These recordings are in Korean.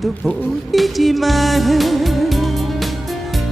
눈도 보이지만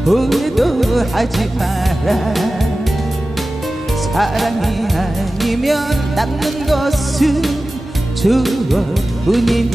후회도 하지 마라. 사랑이 아니면 남는 것은 추억뿐인데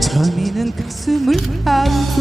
처음에는 가슴을 안고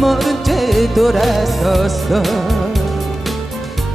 모른 채 돌아서서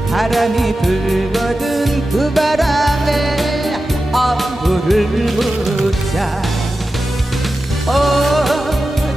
바람이 불거든 그 바람에 안부를 물어 묻자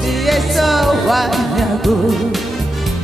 어디에서 왔냐고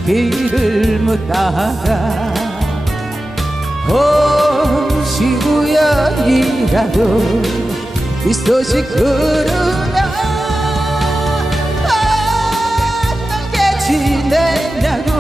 길을 묻다가 혹시 우연이라도 이 소식 들으면 어떻게 지내냐고